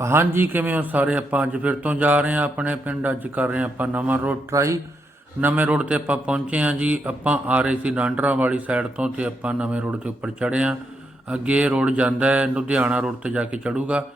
ਹਾਂਜੀ, ਕਿਵੇਂ ਹੋ ਸਾਰੇ? ਆਪਾਂ ਅੱਜ ਫਿਰ ਤੋਂ ਜਾ ਰਹੇ ਹਾਂ ਆਪਣੇ ਪਿੰਡ, ਅੱਜ ਕਰ ਰਹੇ ਹਾਂ ਆਪਾਂ ਨਵਾਂ ਰੋਡ ਟਰਾਈ ਨਵੇਂ ਰੋਡ ਤੇ ਆਪਾਂ ਪਹੁੰਚੇ ਹਾਂ ਜੀ। ਆਪਾਂ ਆ ਰਹੇ ਸੀ ਡਾਂਡਰਾ ਵਾਲੀ ਸਾਈਡ ਤੋਂ ਤੇ ਆਪਾਂ ਨਵੇਂ ਰੋਡ ਤੇ ਉੱਪਰ ਚੜ੍ਹੇ ਹਾਂ। ਅੱਗੇ ਰੋਡ ਜਾਂਦਾ ਹੈ, ਲੁਧਿਆਣਾ ਰੋਡ ਤੇ ਜਾ ਕੇ ਚੜੂਗਾ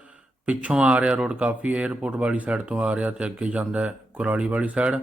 ਪਿੱਛੋਂ ਆ ਰਿਹਾ ਰੋਡ ਕਾਫੀ 에ਅਰਪੋਰਟ ਵਾਲੀ ਸਾਈਡ ਤੋਂ ਆ ਰਿਹਾ ਤੇ ਅੱਗੇ ਜਾਂਦਾ ਹੈ ਕੁਰਾਲੀ ਵਾਲੀ ਸਾਈਡ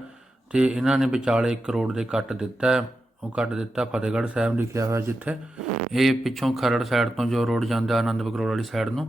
ਤੇ ਇਹਨਾਂ ਨੇ ਵਿਚਾਲੇ ਇੱਕ ਰੋਡ ਦੇ ਕੱਟ ਦਿੱਤਾ ਉਹ ਕੱਟ ਦਿੱਤਾ ਫਤਿਹਗੜ੍ਹ ਸਾਹਿਬ ਲਿਖਿਆ ਹੋਇਆ ਜਿੱਥੇ। ਇਹ ਪਿੱਛੋਂ ਖਰੜ ਸਾਈਡ ਤੋਂ ਜੋ ਰੋਡ ਜਾਂਦਾ ਆਨੰਦਪੁਰ ਰੋਡ ਵਾਲੀ ਸਾਈਡ ਨੂੰ।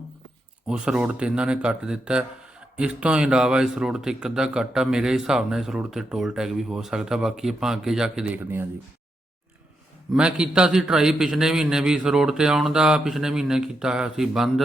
ਉਸ ਰੋਡ ਤੇ ਇਹਨਾਂ ਨੇ ਕੱਟ ਦਿੱਤਾ। ਇਸ ਤੋਂ ਇਲਾਵਾ ਇਸ ਰੋਡ ਤੇ ਇੱਕ ਅੱਧਾ ਕੱਟ ਆ। ਮੇਰੇ ਹਿਸਾਬ ਨਾਲ ਇਸ ਰੋਡ ਤੇ ਟੋਲ ਟੈਗ ਵੀ ਹੋ ਸਕਦਾ। ਬਾਕੀ ਆਪਾਂ ਅੱਗੇ ਜਾ ਕੇ ਦੇਖਦੇ ਹਾਂ ਜੀ। ਮੈਂ ਕੀਤਾ ਸੀ ਟਰਾਈ ਪਿਛਲੇ ਮਹੀਨੇ ਵੀ ਇਸ ਰੋਡ ਤੇ ਆਉਣ ਦਾ। ਪਿਛਲੇ ਮਹੀਨੇ ਕੀਤਾ ਹੋਇਆ ਸੀ ਬੰਦ।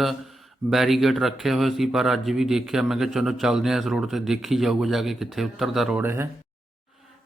ਬੈਰੀਗੇਟ ਰੱਖੇ ਹੋਏ ਸੀ, ਪਰ ਅੱਜ ਵੀ ਦੇਖਿਆ। ਮੈਂ ਕਿਹਾ ਚਲੋ ਚੱਲਦੇ ਹਾਂ ਇਸ ਰੋਡ ਤੇ। ਦੇਖੀ ਜਾਊਗਾ ਜਾ ਕੇ ਕਿੱਥੇ ਉਤਰਦਾ ਰੋਡ ਹੈ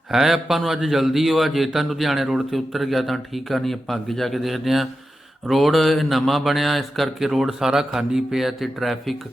ਹੈ ਆਪਾਂ ਨੂੰ ਅੱਜ ਜਲਦੀ ਹੋ ਆ। ਜੇ ਤਾਂ ਲੁਧਿਆਣੇ ਰੋਡ ਤੇ ਉਤਰ ਗਿਆ ਤਾਂ ਠੀਕ ਆ। ਨਹੀਂ ਆਪਾਂ ਅੱਗੇ ਜਾ ਕੇ ਦੇਖਦੇ ਹਾਂ। ਰੋਡ ਇਹ ਨਵਾਂ ਬਣਿਆ, ਇਸ ਕਰਕੇ ਰੋਡ ਸਾਰਾ ਖਾਲੀ ਪਿਆ ਤੇ ਟ੍ਰੈਫਿਕ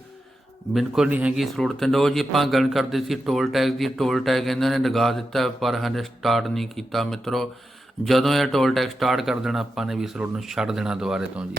ਬਿਲਕੁਲ ਨਹੀਂ ਹੈਗੀ ਇਸ ਰੋਡ ਤੇ। ਲੋ ਜੀ, ਆਪਾਂ ਗੱਲ ਕਰਦੇ ਸੀ ਟੋਲ ਟੈਗ ਦੀ। ਟੋਲ ਟੈਗ ਇਹਨਾਂ ਨੇ ਲਗਾ ਦਿੱਤਾ, ਪਰ ਹਲੇ ਸਟਾਰਟ ਨਹੀਂ ਕੀਤਾ ਮਿੱਤਰੋ। ਜਦੋਂ ਇਹ ਟੋਲ ਟੈਗ ਸਟਾਰਟ ਕਰ ਦੇਣਾ, ਆਪਾਂ ਨੇ ਵੀ ਇਸ ਰੋਡ ਨੂੰ ਛੱਡ ਦੇਣਾ ਦੁਬਾਰੇ ਤੋਂ ਜੀ।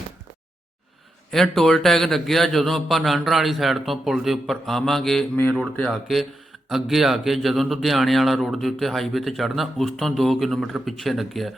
ਇਹ ਟੋਲ ਟੈਗ ਲੱਗਿਆ ਜਦੋਂ ਆਪਾਂ ਨਾਂਡਰਾਂ ਵਾਲੀ ਸਾਈਡ ਤੋਂ ਪੁਲ ਦੇ ਉੱਪਰ ਆਵਾਂਗੇ ਮੇਨ ਰੋਡ ਤੇ ਆ ਕੇ, ਅੱਗੇ ਆ ਕੇ ਜਦੋਂ ਲੁਧਿਆਣੇ ਵਾਲਾ ਰੋਡ ਦੇ ਉੱਤੇ ਹਾਈਵੇ ਤੇ ਚੜਨਾ ਉਸ ਤੋਂ 2 ਕਿਲੋਮੀਟਰ ਪਿੱਛੇ ਲੱਗਿਆ।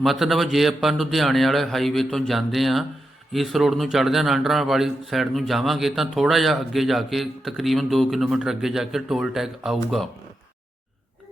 ਮਤਲਬ ਜੇ ਆਪਾਂ ਲੁਧਿਆਣੇ ਵਾਲੇ ਹਾਈਵੇ ਤੋਂ ਜਾਂਦੇ ਆ ਇਸ ਰੋਡ ਨੂੰ ਚੜ੍ਹਦੇ ਆ ਨਾਂਡਰਾਂ ਵਾਲੀ ਸਾਈਡ ਨੂੰ ਜਾਵਾਂਗੇ, ਤਾਂ ਥੋੜਾ ਜਿਹਾ ਅੱਗੇ ਜਾ ਕੇ ਤਕਰੀਬਨ 2 ਕਿਲੋਮੀਟਰ ਅੱਗੇ ਜਾ ਕੇ ਟੋਲ ਟੈਗ ਆਊਗਾ।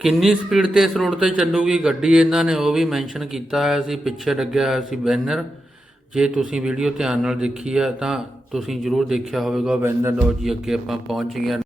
ਕਿੰਨੀ ਸਪੀਡ ਤੇ ਇਸ ਰੋਡ ਤੇ ਚੱਲੂਗੀ ਗੱਡੀ? ਇਹਨਾਂ ਨੇ ਉਹ ਵੀ ਮੈਂਸ਼ਨ ਕੀਤਾ ਹੋਇਆ ਸੀ, ਪਿੱਛੇ ਲੱਗਿਆ ਹੋਇਆ ਸੀ ਬੈਨਰ ਜੇ ਤੁਸੀਂ ਵੀਡੀਓ ਧਿਆਨ ਨਾਲ ਦੇਖੀ ਆ, ਤਾਂ ਤੁਸੀਂ ਜ਼ਰੂਰ ਦੇਖਿਆ ਹੋਵੇਗਾ ਬੈਨਰ ਲਓ ਜੀ, ਅੱਗੇ ਆਪਾਂ ਪਹੁੰਚ ਗਏ